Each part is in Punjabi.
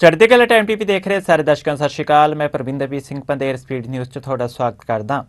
ਚੜ੍ਹਦੇ ਕਲਾ ਟਾਈਮ ਟੀਵੀ ਦੇਖ ਰਹੇ ਸਾਰੇ ਦਰਸ਼ਕਾਂ ਸਤਿ ਸ਼੍ਰੀ ਅਕਾਲ। ਮੈਂ ਪ੍ਰਵਿੰਦਰਜੀਤ ਸਿੰਘ ਪੰਦੇਰ, ਸਪੀਡ ਨਿਊਜ਼ 'ਚ ਤੁਹਾਡਾ ਸਵਾਗਤ ਕਰਦਾ।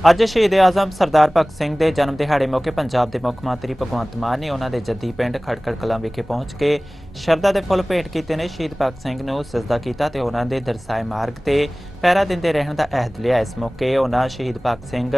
ਅੱਜ ਸ਼ਹੀਦ ਆਜ਼ਮ ਸਰਦਾਰ ਭਗਤ ਸਿੰਘ ਦੇ ਜਨਮ ਦਿਹਾੜੇ ਮੌਕੇ ਪੰਜਾਬ ਦੇ ਮੁੱਖ ਮੰਤਰੀ ਭਗਵੰਤ ਮਾਨ ਨੇ ਉਹਨਾਂ ਦੇ ਜੱਦੀ ਪਿੰਡ ਖੜਕੜ ਕਲਾਂ ਵਿਖੇ ਪਹੁੰਚ ਕੇ ਸ਼ਰਧਾ ਦੇ ਫੁੱਲ ਭੇਟ ਕੀਤੇ ਨੇ। ਸ਼ਹੀਦ ਭਗਤ ਸਿੰਘ ਨੂੰ ਸਜਦਾ ਕੀਤਾ ਤੇ ਉਹਨਾਂ ਦੇ ਦਰਸਾਏ ਮਾਰਗ ਤੇ ਪਹਿਰਾ ਦਿੰਦੇ ਰਹਿਣ ਦਾ ਅਹਿਦ ਲਿਆ। ਇਸ ਮੌਕੇ ਉਹਨਾਂ ਸ਼ਹੀਦ ਭਗਤ ਸਿੰਘ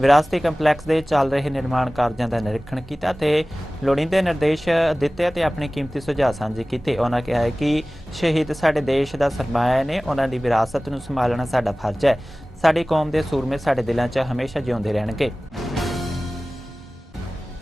ਵਿਰਾਸਤੀ ਕੰਪਲੈਕਸ ਦੇ ਚੱਲ ਰਹੇ ਨਿਰਮਾਣ ਕਾਰਜਾਂ ਦਾ ਨਿਰੀਖਣ ਕੀਤਾ ਤੇ ਲੋੜੀਂਦੇ ਨਿਰਦੇਸ਼ ਦਿੱਤੇ ਤੇ ਆਪਣੇ ਕੀਮਤੀ ਸੁਝਾਅ ਸਾਂਝੇ ਕੀਤੇ। ਉਹਨਾਂ ਕਿਹਾ ਹੈ ਕਿ ਸ਼ਹੀਦ ਸਾਡੇ ਦੇਸ਼ ਦਾ ਸਰਮਾਇਆ ਨੇ। ਉਹਨਾਂ ਦੀ ਵਿਰਾਸਤ ਨੂੰ ਸੰਭਾਲਣਾ ਸਾਡਾ ਫਰਜ਼ ਹੈ। ਸਾਡੀ ਕੌਮ ਦੇ ਸੂਰਮੇ ਸਾਡੇ ਦਿਲਾਂ 'ਚ ਹਮੇਸ਼ਾ ਜਿਉਂਦੇ ਰਹਿਣਗੇ।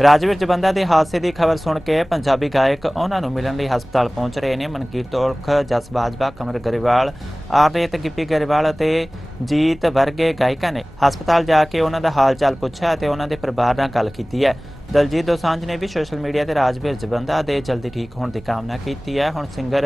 ਰਾਜਵੀਰ ਜਬੰਦਾ ਦੇ ਹਾਦਸੇ ਦੀ ਖਬਰ ਸੁਣ ਕੇ ਪੰਜਾਬੀ ਗਾਇਕ ਉਹਨਾਂ ਨੂੰ ਮਿਲਣ ਲਈ ਹਸਪਤਾਲ ਪਹੁੰਚ ਰਹੇ ਨੇ। ਮਨਕੀਰ ਤੋਲਖ ਜਸ ਬਾਜਵਾ, ਕਮਰ ਗਰੇਵਾਲ, ਆਰਨੇਤ ਗਿੱਪੀ ਗਰੇਵਾਲ ਅਤੇ ਜੀਤ ਵਰਗੇ ਗਾਇਕਾਂ ਨੇ ਹਸਪਤਾਲ ਜਾ ਕੇ ਉਹਨਾਂ ਦਾ ਹਾਲ ਚਾਲ ਪੁੱਛਿਆ ਅਤੇ ਉਹਨਾਂ ਦੇ ਪਰਿਵਾਰ ਨਾਲ ਗੱਲ ਕੀਤੀ ਹੈ। ਦਲਜੀਤ ਦੋਸਾਂਝ ਨੇ ਵੀ ਸੋਸ਼ਲ ਮੀਡੀਆ ਤੇ ਰਾਜਵੀਰ ਜਬੰਦਾ ਦੇ ਜਲਦੀ ਠੀਕ ਹੋਣ ਦੀ ਕਾਮਨਾ ਕੀਤੀ ਹੈ। ਹੁਣ ਸਿੰਗਰ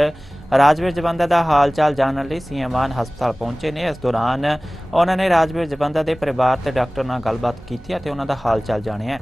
ਰਾਜਵੀਰ ਜਬੰਦਾ ਦਾ ਹਾਲ ਚਾਲ ਜਾਣਨ ਲਈ ਸੀਐਮ ਮਾਨ ਹਸਪਤਾਲ ਪਹੁੰਚੇ ਨੇ। ਇਸ ਦੌਰਾਨ ਉਹਨਾਂ ਨੇ ਰਾਜਵੀਰ ਜਬੰਦਾ ਦੇ ਪਰਿਵਾਰ ਤੇ ਡਾਕਟਰ ਨਾਲ ਗੱਲਬਾਤ ਕੀਤੀ ਅਤੇ ਉਹਨਾਂ ਦਾ ਹਾਲ ਚਾਲ ਜਾਣਿਆ।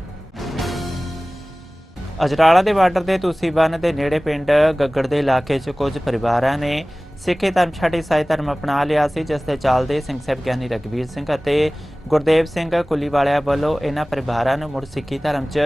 ਅਜਰਾਲਾ ਦੇ ਬਾਰਡਰ ਦੇ ਤੁਸੀਂ ਬੰਨ ਦੇ ਨੇੜੇ ਪਿੰਡ ਗੱਗੜ ਦੇ ਇਲਾਕੇ 'ਚ ਕੁਝ ਪਰਿਵਾਰਾਂ ਨੇ ਸਿੱਖੀ ਧਰਮ ਛੱਡ ਈਸਾਈ ਧਰਮ ਅਪਣਾ ਲਿਆ ਸੀ, ਜਿਸ ਦੇ ਚੱਲਦੇ ਸਿੰਘ ਸਾਹਿਬ ਗਿਆਨੀ ਰਗਵੀਰ ਸਿੰਘ ਅਤੇ ਗੁਰਦੇਵ ਸਿੰਘ ਕੁੱਲੀਵਾਲਿਆਂ ਵੱਲੋਂ ਇਹਨਾਂ ਪਰਿਵਾਰਾਂ ਨੂੰ ਮੁੜ ਸਿੱਖੀ ਧਰਮ 'ਚ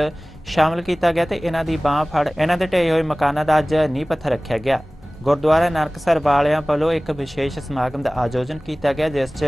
ਸ਼ਾਮਲ ਕੀਤਾ ਗਿਆ ਤੇ ਇਹਨਾਂ ਦੀ ਬਾਹ ਫੜ ਇਹਨਾਂ ਦੇ ਢਏ ਹੋਏ ਮਕਾਨਾਂ ਦਾ ਅੱਜ ਨੀਂਹ ਪੱਥਰ ਰੱਖਿਆ ਗਿਆ। ਗੁਰਦੁਆਰਾ ਨਾਨਕਸਰ ਵਾਲਿਆਂ ਵੱਲੋਂ ਇੱਕ ਵਿਸ਼ੇਸ਼ ਸਮਾਗਮ ਦਾ ਆਯੋਜਨ ਕੀਤਾ ਗਿਆ, ਜਿਸ 'ਚ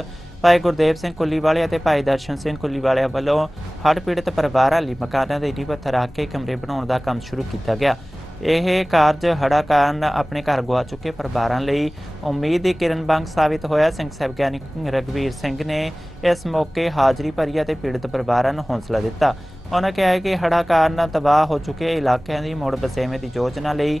ਭਾਈ ਗੁਰਦੇਵ ਸਿੰਘ ਕੁੱਲੀਵਾਲੇ ਅਤੇ ਭਾਈ ਦਰਸ਼ਨ ਸਿੰਘ ਕੁੱਲੀਵਾਲਿਆਂ ਵੱਲੋਂ ਹੜ੍ਹ ਪੀੜਤ ਪਰਿਵਾਰਾਂ ਲਈ ਮਕਾਨਾਂ ਦੇ ਨੀਂਹ ਪੱਥਰ ਰੱਖ ਕੇ ਕਮਰੇ ਬਣਾਉਣ ਦਾ ਕੰਮ ਸ਼ੁਰੂ ਕੀਤਾ ਗਿਆ। ਇਹ ਕਾਰਜ ਹੜ੍ਹਾਂ ਕਾਰਨ ਆਪਣੇ ਘਰ ਗਵਾ ਚੁੱਕੇ ਪਰਿਵਾਰਾਂ ਲਈ ਉਮੀਦ ਦੀ ਕਿਰਨ ਵਾਂਗ ਸਾਬਿਤ ਹੋਇਆ। ਸਿੰਘ ਸਾਹਿਬ ਗਿਆਨੀ ਰਗਵੀਰ ਸਿੰਘ ਨੇ ਇਸ ਮੌਕੇ ਹਾਜ਼ਰੀ ਭਰੀ ਅਤੇ ਪੀੜਤ ਪਰਿਵਾਰਾਂ ਨੂੰ ਹੌਸਲਾ ਦਿੱਤਾ। ਉਹਨਾਂ ਕਿਹਾ ਕਿ ਹੜ੍ਹਾਂ ਕਾਰਨ ਤਬਾਹ ਹੋ ਚੁੱਕੇ ਇਲਾਕਿਆਂ ਦੀ ਮੁੜ ਬਸੇਵੇਂ ਦੀ ਯੋਜਨਾ ਲਈ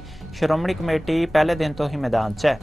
ਸ਼੍ਰੋਮਣੀ ਕਮੇਟੀ ਪਹਿਲੇ ਦਿਨ ਤੋਂ ਹੀ ਮੈਦਾਨ 'ਚ ਹੈ।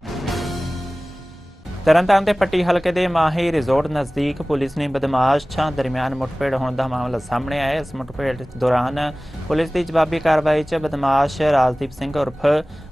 ਤਰਨਤਾਰਨ ਦੇ ਪੱਟੀ ਹਲਕੇ ਦੇ ਮਾਹੀ ਰਿਜ਼ੋਰਟ ਨਜ਼ਦੀਕ ਪੁਲਿਸ ਨੇ ਬਦਮਾਸ਼ਾਂ ਦਰਮਿਆਨ ਮੁੱਠਭੇੜ ਹੋਣ ਦਾ ਮਾਮਲਾ ਸਾਹਮਣੇ ਆਇਆ ਇਸ ਮੁੱਠਭੇੜ ਦੌਰਾਨ ਪੁਲਿਸ ਦੀ ਜਵਾਬੀ ਕਾਰਵਾਈ 'ਚ ਬਦਮਾਸ਼ ਰਾਜਦੀਪ ਸਿੰਘ ਉਰਫ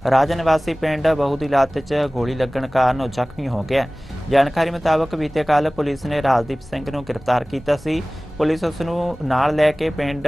ਰਾਜਨ ਨਿਵਾਸੀ ਪਿੰਡ ਬਹੂ ਦੀ ਲੱਤ 'ਚ ਗੋਲੀ ਲੱਗਣ ਕਾਰਨ ਉਹ ਜ਼ਖਮੀ ਹੋ ਗਿਆ ਜਾਣਕਾਰੀ ਮੁਤਾਬਕ ਬੀਤੇ ਕੱਲ ਪੁਲਿਸ ਨੇ ਰਾਜਦੀਪ ਸਿੰਘ ਨੂੰ ਗ੍ਰਿਫਤਾਰ ਕੀਤਾ ਸੀ। ਪੁਲਿਸ ਉਸ ਨੂੰ ਨਾਲ ਲੈ ਕੇ ਪਿੰਡ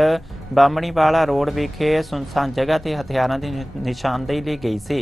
ਬਾਮਣੀਵਾਲਾ ਰੋਡ ਵਿਖੇ ਸੁਨਸਾਨ ਜਗ੍ਹਾ ਤੇ ਹਥਿਆਰਾਂ ਦੀ ਨਿ- ਨਿਸ਼ਾਨਦੇਹੀ ਲਈ ਗਈ ਸੀ।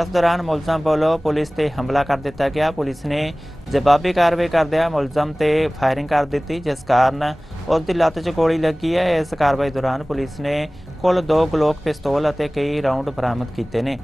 ਇਸ ਦੌਰਾਨ ਮੁਲਜ਼ਮ ਵੱਲੋਂ ਪੁਲਿਸ ਤੇ ਹਮਲਾ ਕਰ ਦਿੱਤਾ ਗਿਆ। ਪੁਲਿਸ ਨੇ ਜਵਾਬੀ ਕਾਰਵਾਈ ਕਰਦਿਆਂ ਮੁਲਜ਼ਮ ਤੇ ਫਾਇਰਿੰਗ ਕਰ ਦਿੱਤੀ, ਜਿਸ ਕਾਰਨ ਉਸ ਦੀ ਲੱਤ 'ਚ ਗੋਲੀ ਲੱਗੀ ਹੈ। ਇਸ ਕਾਰਵਾਈ ਦੌਰਾਨ ਪੁਲਿਸ ਨੇ ਕੁੱਲ 2 ਗਲੋਕ ਪਿਸਤੌਲ ਅਤੇ ਕਈ ਰਾਉਂਡ ਬਰਾਮਦ ਕੀਤੇ ਨੇ।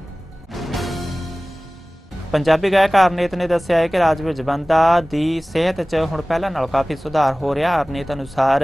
ਪੰਜਾਬੀ ਗਾਇਕ ਅਰਨੀਤ ਨੇ ਦੱਸਿਆ ਹੈ ਕਿ ਰਾਜਵੀਰ ਜਵੰਦਾ ਦੀ ਸਿਹਤ 'ਚ ਹੁਣ ਪਹਿਲਾਂ ਨਾਲੋਂ ਕਾਫੀ ਸੁਧਾਰ ਹੋ ਰਿਹਾ। ਅਰਨੀਤ ਅਨੁਸਾਰ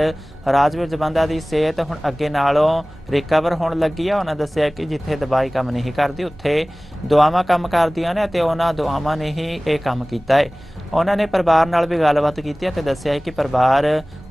ਰਾਜਵੀਰ ਜਵੰਦਾ ਦੀ ਸਿਹਤ ਹੁਣ ਅੱਗੇ ਨਾਲੋਂ ਰਿਕਵਰ ਹੋਣ ਲੱਗੀ ਹੈ ਉਹਨਾਂ ਦੱਸਿਆ ਕਿ ਜਿੱਥੇ ਦਵਾਈ ਕੰਮ ਨਹੀਂ ਕਰਦੀ, ਉੱਥੇ ਦੁਆਵਾਂ ਕੰਮ ਕਰਦੀਆਂ ਨੇ ਅਤੇ ਉਹਨਾਂ ਦੁਆਵਾਂ ਨੇ ਹੀ ਇਹ ਕੰਮ ਕੀਤਾ ਹੈ। ਉਹਨਾਂ ਨੇ ਪਰਿਵਾਰ ਨਾਲ ਵੀ ਗੱਲਬਾਤ ਕੀਤੀ ਅਤੇ ਦੱਸਿਆ ਹੈ ਕਿ ਪਰਿਵਾਰ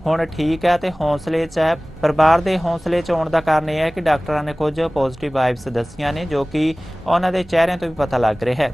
ਹੁਣ ਠੀਕ ਹੈ ਤੇ ਹੌਸਲੇ 'ਚ ਹੈ। ਪਰਿਵਾਰ ਦੇ ਹੌਸਲੇ 'ਚ ਆਉਣ ਦਾ ਕਾਰਨ ਇਹ ਹੈ ਕਿ ਡਾਕਟਰਾਂ ਨੇ ਕੁਝ ਪੋਜ਼ਿਟਿਵ ਵਾਈਬਸ ਦੱਸੀਆਂ ਨੇ, ਜੋ ਕਿ ਉਹਨਾਂ ਦੇ ਚਿਹਰਿਆਂ ਤੋਂ ਵੀ ਪਤਾ ਲੱਗ ਰਿਹਾ ਹੈ।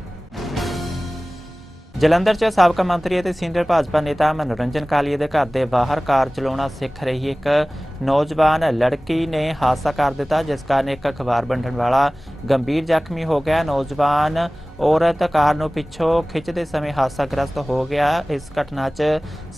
ਜਲੰਧਰ 'ਚ ਸਾਬਕਾ ਮੰਤਰੀ ਅਤੇ ਸੀਨੀਅਰ ਭਾਜਪਾ ਨੇਤਾ ਮਨੋਰੰਜਨ ਕਾਲੀਏ ਦੇ ਘਰ ਦੇ ਬਾਹਰ ਕਾਰ ਚਲਾਉਣਾ ਸਿੱਖ ਰਹੀ ਇੱਕ ਨੌਜਵਾਨ ਲੜਕੀ ਨੇ ਹਾਦਸਾ ਕਰ ਦਿੱਤਾ, ਜਿਸ ਕਾਰਨ ਇੱਕ ਅਖਬਾਰ ਵੰਡਣ ਵਾਲਾ ਗੰਭੀਰ ਜ਼ਖਮੀ ਹੋ ਗਿਆ। ਨੌਜਵਾਨ ਔਰਤ ਕਾਰ ਨੂੰ ਪਿੱਛੋਂ ਖਿੱਚਦੇ ਸਮੇਂ ਹਾਦਸਾਗ੍ਰਸਤ ਹੋ ਗਿਆ। ਇਸ ਘਟਨਾ 'ਚ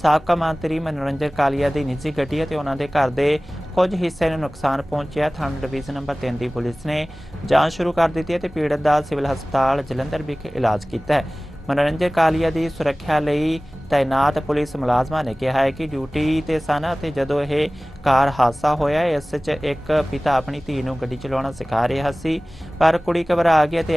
ਸਾਬਕਾ ਮੰਤਰੀ ਮਨੋਰੰਜਨ ਕਾਲੀਆ ਦੀ ਨਿੱਜੀ ਗੱਡੀ ਅਤੇ ਉਹਨਾਂ ਦੇ ਘਰ ਦੇ ਕੁਝ ਹਿੱਸੇ ਨੂੰ ਨੁਕਸਾਨ ਪਹੁੰਚਿਆ। ਥਾਣਾ ਡਿਵੀਜ਼ਨ ਨੰਬਰ 3 ਦੀ ਪੁਲਿਸ ਨੇ ਜਾਂਚ ਸ਼ੁਰੂ ਕਰ ਦਿੱਤੀ ਹੈ ਤੇ ਪੀੜਤ ਦਾ ਸਿਵਲ ਹਸਪਤਾਲ ਜਲੰਧਰ ਵਿਖੇ ਇਲਾਜ ਕੀਤਾ ਹੈ। ਮਨੋਰੰਜਨ ਕਾਲੀਆ ਦੀ ਸੁਰੱਖਿਆ ਲਈ ਤਾਇਨਾਤ ਪੁਲਿਸ ਮੁਲਾਜ਼ਮਾਂ ਨੇ ਕਿਹਾ ਹੈ ਕਿ ਡਿਊਟੀ ਤੇ ਸਨ ਅਤੇ ਜਦੋਂ ਇਹ ਕਾਰ ਹਾਦਸਾ ਹੋਇਆ, ਇਸ 'ਚ ਇੱਕ ਪਿਤਾ ਆਪਣੀ ਧੀ ਨੂੰ ਗੱਡੀ ਚਲਾਉਣਾ ਸਿਖਾ ਰਿਹਾ ਸੀ, ਪਰ ਕੁੜੀ ਘਬਰਾ ਗਈ ਅਤੇ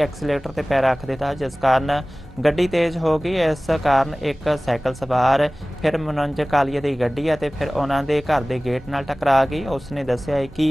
ਐਕਸਲੇਟਰ ਤੇ ਪੈਰ ਰੱਖ ਦਿੱਤਾ, ਜਿਸ ਕਾਰਨ ਗੱਡੀ ਤੇਜ਼ ਹੋ ਗਈ। ਇਸ ਕਾਰਨ ਇੱਕ ਸਾਈਕਲ ਸਵਾਰ ਫਿਰ ਮਨੋਰੰਜਨ ਕਾਲੀਆ ਦੀ ਗੱਡੀ ਅਤੇ ਫਿਰ ਉਹਨਾਂ ਦੇ ਘਰ ਦੇ ਗੇਟ ਨਾਲ ਟਕਰਾ ਗਈ। ਉਸ ਨੇ ਦੱਸਿਆ ਹੈ ਕਿ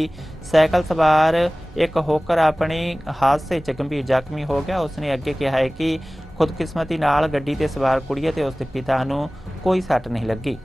ਸਾਈਕਲ ਸਵਾਰ ਇੱਕ ਹੋਕਰ ਆਪਣੀ ਹਾਦਸੇ 'ਚ ਗੰਭੀਰ ਜ਼ਖਮੀ ਹੋ ਗਿਆ। ਉਸਨੇ ਅੱਗੇ ਕਿਹਾ ਹੈ ਕਿ ਖੁਦਕਿਸਮਤੀ ਨਾਲ ਗੱਡੀ ਤੇ ਸਵਾਰ ਕੁੜੀ ਅਤੇ ਉਸ ਦੇ ਪਿਤਾ ਨੂੰ ਕੋਈ ਸੱਟ ਨਹੀਂ ਲੱਗੀ।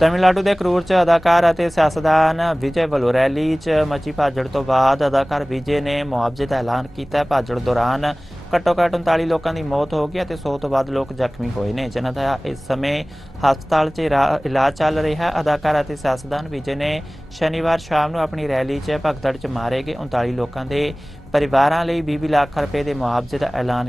ਤਮਿਲਨਾਡੂ ਦੇ ਕਰੂਰ ਚ ਅਦਾਕਾਰ ਅਤੇ ਸਿਆਸਤਦਾਨ ਵਿਜੇ ਵੱਲੋਂ ਰੈਲੀ ਚ ਮਚੀ ਭਾਜੜ ਤੋਂ ਬਾਅਦ ਅਦਾਕਾਰ ਵਿਜੇ ਨੇ ਮੁਆਵਜ਼ੇ ਦਾ ਐਲਾਨ ਕੀਤਾ। ਹੈ ਭਾਜੜ ਦੌਰਾਨ ਘੱਟੋ ਘੱਟ 39 ਲੋਕਾਂ ਦੀ ਮੌਤ ਹੋ ਗਈ ਅਤੇ 100 ਤੋਂ ਵੱਧ ਲੋਕ ਜ਼ਖਮੀ ਹੋਏ ਨੇ, ਜਿਨ੍ਹਾਂ ਦਾ ਇਸ ਸਮੇਂ ਹਸਪਤਾਲ 'ਚ ਇਰਾ- ਇਲਾਜ ਚੱਲ ਰਿਹਾ। ਹੈ ਅਦਾਕਾਰ ਅਤੇ ਸਿਆਸਤਦਾਨ ਵਿਜੇ ਨੇ ਸ਼ਨੀਵਾਰ ਸ਼ਾਮ ਨੂੰ ਆਪਣੀ ਰੈਲੀ 'ਚ ਭਗਦੜ 'ਚ ਮਾਰੇ ਗਏ। 39 ਲੋਕਾਂ ਦੇ ਪਰਿਵਾਰਾਂ ਲਈ 20 ਲੱਖ ਰੁਪਏ ਦੇ ਮੁਆਵਜ਼ੇ ਦਾ ਐਲਾਨ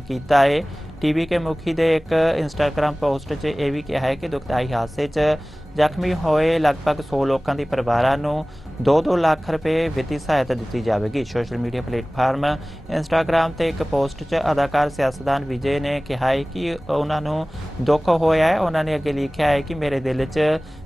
ਕੀਤਾ ਹੈ ਟੀਵੀ ਕੇ ਮੁਖੀ ਦੇ ਇੱਕ ਇੰਸਟਾਗ੍ਰam ਪੋਸਟ 'ਚ ਇਹ ਵੀ ਕਿਹਾ ਹੈ ਕਿ ਦੁਖਦਾਈ ਹਾਦਸੇ 'ਚ ਜ਼ਖਮੀ ਹੋਏ ਲਗਭਗ 100 ਲੋਕਾਂ ਦੀ ਪਰਿਵਾਰਾਂ ਨੂੰ 2-2 ਲੱਖ ਰੁਪਏ ਵਿੱਤੀ ਸਹਾਇਤਾ ਦਿੱਤੀ ਜਾਵੇਗੀ। ਸੋਸ਼ਲ ਮੀਡੀਆ ਪਲੇਟਫਾਰਮ ਇੰਸਟਾਗ੍ਰam ਤੇ ਇੱਕ ਪੋਸਟ 'ਚ ਅਦਾਕਾਰ ਸਿਆਸਤਦਾਨ ਵਿਜੇ ਨੇ ਕਿਹਾ ਹੈ ਕਿ ਉਹਨਾਂ ਨੂੰ ਦੁੱਖ ਹੋਇਆ ਹੈ। ਉਹਨਾਂ ਨੇ ਅੱਗੇ ਲਿਖਿਆ ਹੈ ਕਿ ਮੇਰੇ ਦਿਲ 'ਚ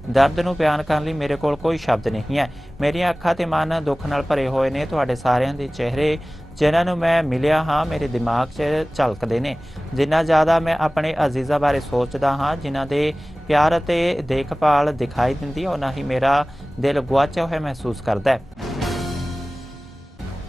ਦਰਦ ਨੂੰ ਬਿਆਨ ਕਰਨ ਲਈ ਮੇਰੇ ਕੋਲ ਕੋਈ ਸ਼ਬਦ ਨਹੀਂ ਹੈ। ਮੇਰੀਆਂ ਅੱਖਾਂ ਤੇ ਮਨ ਦੁੱਖ ਨਾਲ ਭਰੇ ਹੋਏ ਨੇ ਤੁਹਾਡੇ ਸਾਰਿਆਂ ਦੇ ਚਿਹਰੇ, ਜਿਨ੍ਹਾਂ ਨੂੰ ਮੈਂ ਮਿਲਿਆ ਹਾਂ, ਮੇਰੇ ਦਿਮਾਗ 'ਚ ਝਲਕਦੇ ਨੇ। ਜਿੰਨਾ ਜ਼ਿਆਦਾ ਮੈਂ ਆਪਣੇ ਅਜ਼ੀਜ਼ਾਂ ਬਾਰੇ ਸੋਚਦਾ ਹਾਂ, ਜਿਨ੍ਹਾਂ ਦੇ ਪਿਆਰ ਅਤੇ ਦੇਖਭਾਲ ਦਿਖਾਈ ਦਿੰਦੀ ਹੈ ਉਹਨਾਂ ਹੀ ਮੇਰਾ ਦਿਲ ਗੁਆਚਿਆ ਹੋਇਆ ਮਹਿਸੂਸ ਕਰਦਾ ਹੈ।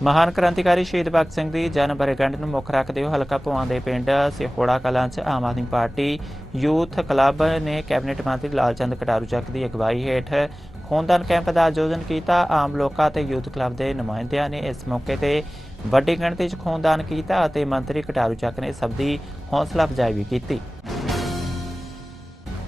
ਮਹਾਨ ਕ੍ਰਾਂਤੀਕਾਰੀ ਸ਼ਹੀਦ ਭਗਤ ਸਿੰਘ ਦੀ ਜਨਮ ਵਰ੍ਹੇਗੰਢ ਨੂੰ ਮੁੱਖ ਰੱਖਦੇ ਹੋਏ ਹਲਕਾ ਭਵਾਂ ਦੇ ਪਿੰਡ ਸਿਹੋੜਾ ਕਲਾਂ 'ਚ Aam Aadmi party youth club ਨੇ ਕੈਬਨਿਟ ਮੰਤਰੀ ਲਾਲਚੰਦ ਕਟਾਰੂ ਚੱਕ ਦੀ ਅਗਵਾਈ ਹੇਠ ਖੂਨਦਾਨ ਕੈਂਪ ਦਾ ਆਯੋਜਨ ਕੀਤਾ। ਆਮ ਲੋਕਾਂ ਤੇ ਯੂਥ ਕਲੱਬ ਦੇ ਨੁਮਾਇੰਦਿਆਂ ਨੇ ਇਸ ਮੌਕੇ ਤੇ ਵੱਡੀ ਗਿਣਤੀ 'ਚ ਖੂਨਦਾਨ ਕੀਤਾ ਅਤੇ ਮੰਤਰੀ ਕਟਾਰੂ ਚੱਕ ਨੇ ਸਭ ਦੀ ਹੌਸਲਾ ਅਫਜ਼ਾਈ ਵੀ ਕੀਤੀ।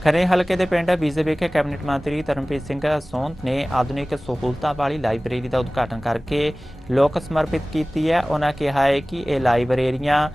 ਖਰੇ ਹਲਕੇ ਦੇ ਪਿੰਡ ਬੀਜ਼ੇ ਵਿਖੇ ਕੈਬਨਿਟ ਮੰਤਰੀ ਧਰਮਪ੍ਰੀਤ ਸਿੰਘ ਸੋਂਦ ਨੇ ਆਧੁਨਿਕ ਸਹੂਲਤਾਂ ਵਾਲੀ ਲਾਇਬ੍ਰੇਰੀ ਦਾ ਉਦਘਾਟਨ ਕਰਕੇ ਲੋਕ ਸਮਰਪਿਤ ਕੀਤੀ ਹੈ। ਉਹਨਾਂ ਕਿਹਾ ਹੈ ਕਿ ਇਹ ਲਾਇਬ੍ਰੇਰੀਆਂ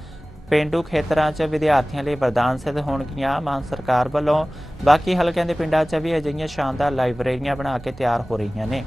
ਪਿੰਡੂ ਖੇਤਰਾਂ 'ਚ ਵਿਦਿਆਰਥੀਆਂ ਲਈ ਵਰਦਾਨ ਸਿੱਧ ਹੋਣਗੀਆਂ। ਮਾਨ ਸਰਕਾਰ ਵੱਲੋਂ ਬਾਕੀ ਹਲਕਿਆਂ ਦੇ ਪਿੰਡਾਂ 'ਚ ਵੀ ਅਜਿਹੀਆਂ ਸ਼ਾਨਦਾਰ ਲਾਇਬ੍ਰੇਰੀਆਂ ਬਣਾ ਕੇ ਤਿਆਰ ਹੋ ਰਹੀਆਂ ਨੇ।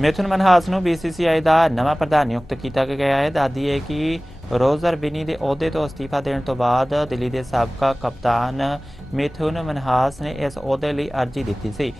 ਮਿਥੁਨ ਮਨਹਾਸ ਨੂੰ BCCI ਦਾ ਨਵਾਂ ਪ੍ਰਧਾਨ ਨਿਯੁਕਤ ਕੀਤਾ ਗਿਆ ਹੈ। ਦਾਦੀ ਹੈ ਕਿ ਰੋਜ਼ਰ ਬਿਨੀ ਦੇ ਅਹੁਦੇ ਤੋਂ ਅਸਤੀਫਾ ਦੇਣ ਤੋਂ ਬਾਅਦ ਦਿੱਲੀ ਦੇ ਸਾਬਕਾ ਕਪਤਾਨ ਮਿਥੁਨ ਮਨਹਾਸ ਨੇ ਇਸ ਅਹੁਦੇ ਲਈ ਅਰਜ਼ੀ ਦਿੱਤੀ ਸੀ।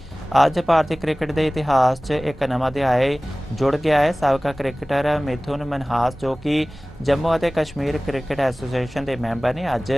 ਅੱਜ ਭਾਰਤੀ ਕ੍ਰਿਕਟ ਦੇ ਇਤਿਹਾਸ 'ਚ ਇੱਕ ਨਵਾਂ ਅਧਿਆਇ ਜੁੜ ਗਿਆ ਹੈ। ਸਾਬਕਾ ਕ੍ਰਿਕਟਰ ਮਿਥੁਨ ਮਨਹਾਸ, ਜੋ ਕਿ ਜੰਮੂ ਅਤੇ ਕਸ਼ਮੀਰ ਕ੍ਰਿਕਟ ਐਸੋਸੀਏਸ਼ਨ ਦੇ ਮੈਂਬਰ ਨੇ, ਅੱਜ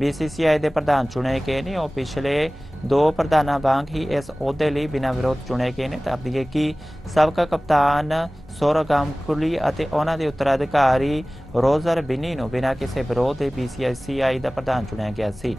BCCI ਦੇ ਪ੍ਰਧਾਨ ਚੁਣੇ ਗਏ ਨੇ। ਉਹ ਪਿਛਲੇ ਦੋ ਪ੍ਰਧਾਨਾਂ ਵਾਂਗ ਹੀ ਇਸ ਅਹੁਦੇ ਲਈ ਬਿਨਾਂ ਵਿਰੋਧ ਚੁਣੇ ਗਏ ਨੇ। ਤਾਂ ਹੈ ਕਿ ਸਾਬਕਾ ਕਪਤਾਨ ਸੌਰਵ ਗਾਂਗੁਲੀ ਅਤੇ ਉਹਨਾਂ ਦੇ ਉੱਤਰਾਧਿਕਾਰੀ ਰੋਜ਼ਰ ਬਿਨੀ ਨੂੰ ਬਿਨਾਂ ਕਿਸੇ ਵਿਰੋਧ ਦੇ BCCI ਦਾ ਪ੍ਰਧਾਨ ਚੁਣਿਆ ਗਿਆ ਸੀ।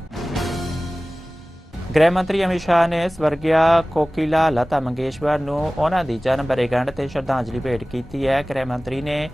ਗ੍ਰਹਿ ਮੰਤਰੀ ਅਮਿਤ ਸ਼ਾਹ ਨੇ ਸਵਰਗਿਆ ਕੋਕਿਲਾ ਲਤਾ ਮੰਗੇਸ਼ਵਰ ਨੂੰ ਉਹਨਾਂ ਦੀ ਜਨਮ ਬਰੇਗੰਢ ਤੇ ਸ਼ਰਧਾਂਜਲੀ ਭੇਟ ਕੀਤੀ ਹੈ। ਗ੍ਰਹਿ ਮੰਤਰੀ ਨੇ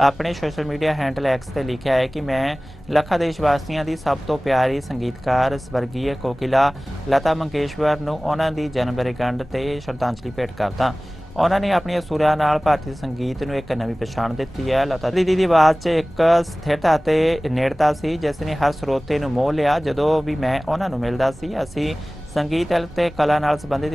ਆਪਣੇ ਸੋਸ਼ਲ ਮੀਡੀਆ ਹੈਂਡਲ ਐਕਸ ਤੇ ਲਿਖਿਆ ਹੈ ਕਿ ਮੈਂ ਲੱਖਾਂ ਦੇਸ਼ ਵਾਸੀਆਂ ਦੀ ਸਭ ਤੋਂ ਪਿਆਰੀ ਸੰਗੀਤਕਾਰ ਸਵਰਗੀय ਕੋਕਿਲਾ ਲਤਾ ਮੰਗੇਸ਼ਵਰ ਨੂੰ ਉਹਨਾਂ ਦੀ ਜਨਮ ਬਰੇਗੰਢ ਤੇ ਸ਼ਰਧਾਂਜਲੀ ਭੇਟ ਕਰਦਾ ਉਹਨਾਂ ਨੇ ਆਪਣੀਆਂ ਸੁਰਾਂ ਨਾਲ ਭਾਰਤੀ ਸੰਗੀਤ ਨੂੰ ਇੱਕ ਨਵੀਂ ਪਛਾਣ ਦਿੱਤੀ ਹੈ। ਲਤਾ ਦੀਦੀ ਦੀ ਆਵਾਜ਼ 'ਚ ਇੱਕ ਸਥਿਰਤਾ ਅਤੇ ਨੇੜਤਾ ਸੀ, ਜਿਸ ਨੇ ਹਰ ਸਰੋਤੇ ਨੂੰ ਮੋਹ ਲਿਆ। ਜਦੋਂ ਵੀ ਮੈਂ ਉਹਨਾਂ ਨੂੰ ਮਿਲਦਾ ਸੀ, ਅਸੀਂ ਸੰਗੀਤ ਅਤੇ ਕਲਾ ਨਾਲ ਸੰਬੰਧਿਤ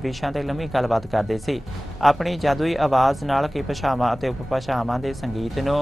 ਵਿਸ਼ਿਆਂ ਤੇ ਲੰਮੀ ਗੱਲਬਾਤ ਕਰਦੇ ਸੀ। ਆਪਣੀ ਜਾਦੂਈ ਆਵਾਜ਼ ਨਾਲ ਕਈ ਭਾਸ਼ਾਵਾਂ ਅਤੇ ਉਪਭਾਸ਼ਾਵਾਂ ਦੇ ਸੰਗੀਤ ਨੂੰ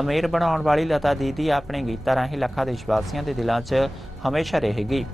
ਅਮੀਰ ਬਣਾਉਣ ਵਾਲੀ ਲਤਾ ਦੀਦੀ ਆਪਣੇ ਗੀਤਾਂ ਰਾਹੀਂ ਲੱਖਾਂ ਦੇਸ਼ ਵਾਸੀਆਂ ਦੇ ਦਿਲਾਂ 'ਚ ਹਮੇਸ਼ਾ ਰਹੇਗੀ।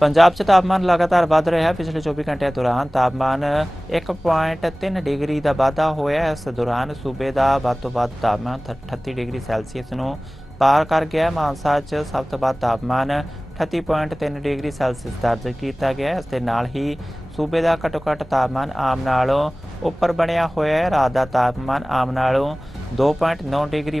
ਪੰਜਾਬ 'ਚ ਤਾਪਮਾਨ ਲਗਾਤਾਰ ਵਧ ਰਿਹਾ ਹੈ। ਪਿਛਲੇ 24 ਘੰਟਿਆਂ ਦੌਰਾਨ ਤਾਪਮਾਨ 1.3 ਡਿਗਰੀ ਦਾ ਵਾਧਾ ਹੋਇਆ ਹੈ। ਇਸ ਦੌਰਾਨ ਸੂਬੇ ਦਾ ਵੱਧ ਤੋਂ ਵੱਧ ਤਾਪਮਾਨ 38 ਡਿਗਰੀ ਸੈਲਸੀਅਸ ਨੂੰ ਪਾਰ ਕਰ ਗਿਆ ਮਾਨਸਾ 'ਚ ਸਭ ਤੋਂ ਵੱਧ ਤਾਪਮਾਨ 38.3 ਡਿਗਰੀ ਸੈਲਸੀਅਸ ਦਰਜ ਕੀਤਾ ਗਿਆ ਇਸ ਦੇ ਨਾਲ ਹੀ ਸੂਬੇ ਦਾ ਘੱਟੋ ਘੱਟ ਤਾਪਮਾਨ ਆਮ ਨਾਲੋਂ ਉੱਪਰ ਬਣਿਆ ਹੋਇਆ ਹੈ। ਰਾਤ ਦਾ ਤਾਪਮਾਨ ਆਮ ਨਾਲੋਂ 2.9 ਡਿਗਰੀ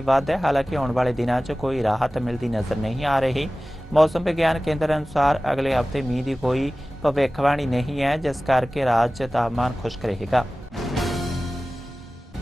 ਵੱਧ ਹੈ। ਹਾਲਾਂਕਿ ਆਉਣ ਵਾਲੇ ਦਿਨਾਂ 'ਚ ਕੋਈ ਰਾਹਤ ਮਿਲਦੀ ਨਜ਼ਰ ਨਹੀਂ ਆ ਰਹੀ। ਮੌਸਮ ਵਿਗਿਆਨ ਕੇਂਦਰ ਅਨੁਸਾਰ ਅਗਲੇ ਹਫ਼ਤੇ ਮੀਂਹ ਦੀ ਕੋਈ ਭਵਿੱਖਬਾਣੀ ਨਹੀਂ ਹੈ, ਜਿਸ ਕਰਕੇ ਰਾਜ 'ਚ ਤਾਪਮਾਨ ਖੁਸ਼ਕ ਰਹੇਗਾ।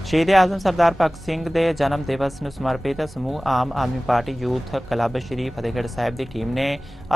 ਸ਼ਹੀਦ ਆਜ਼ਮ ਸਰਦਾਰ ਭਗਤ ਸਿੰਘ ਦੇ ਜਨਮ ਦਿਵਸ ਨੂੰ ਸਮਰਪਿਤ ਸਮੂਹ Aam Aadmi party youth club Shri Fatehgarh Sahib ਦੀ ਟੀਮ ਨੇ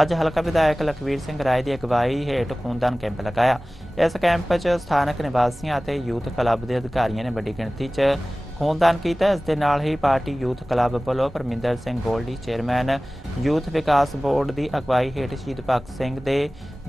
ਅੱਜ ਹਲਕਾ ਵਿਧਾਇਕ ਲਖਵੀਰ ਸਿੰਘ ਰਾਏ ਦੀ ਅਗਵਾਈ ਹੇਠ ਖੂਨਦਾਨ ਕੈਂਪ ਲਗਾਇਆ। ਇਸ ਕੈਂਪ 'ਚ ਸਥਾਨਕ ਨਿਵਾਸੀਆਂ ਅਤੇ ਯੂਥ ਕਲੱਬ ਦੇ ਅਧਿਕਾਰੀਆਂ ਨੇ ਵੱਡੀ ਗਿਣਤੀ 'ਚ ਖੂਨਦਾਨ ਕੀਤਾ ਇਸ ਦੇ ਨਾਲ ਹੀ ਪਾਰਟੀ ਯੂਥ ਕਲੱਬ ਵੱਲੋਂ Parminder Singh Goldy chairman youth Vikas board ਦੀ ਅਗਵਾਈ ਹੇਠ ਸ਼ਹੀਦ ਭਗਤ ਸਿੰਘ ਦੇ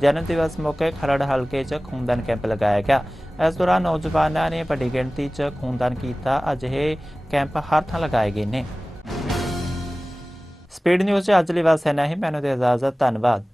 ਜਨਮ ਦਿਵਸ ਮੌਕੇ ਖਰੜ ਹਲਕੇ 'ਚ ਖੂਨਦਾਨ ਕੈਂਪ ਲਗਾਇਆ ਗਿਆ। ਇਸ ਦੌਰਾਨ ਨੌਜਵਾਨਾਂ ਨੇ ਵੱਡੀ ਗਿਣਤੀ 'ਚ ਖੂਨਦਾਨ ਕੀਤਾ। ਅਜਿਹੇ ਕੈਂਪ ਹਰ ਥਾਂ ਲਗਾਏ ਗਏ ਨੇ। ਸਪੀਡ ਨਿਊਜ਼ 'ਚ ਅੱਜ ਲਈ ਬਸ ਇੰਨਾ ਹੀ। ਮੈਨੂੰ ਦੇ ਇਜਾਜ਼ਤ ਧੰਨਵਾਦ।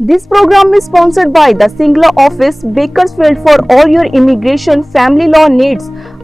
This program is sponsored by the Singla office, Bakersfield for all your immigration family law needs.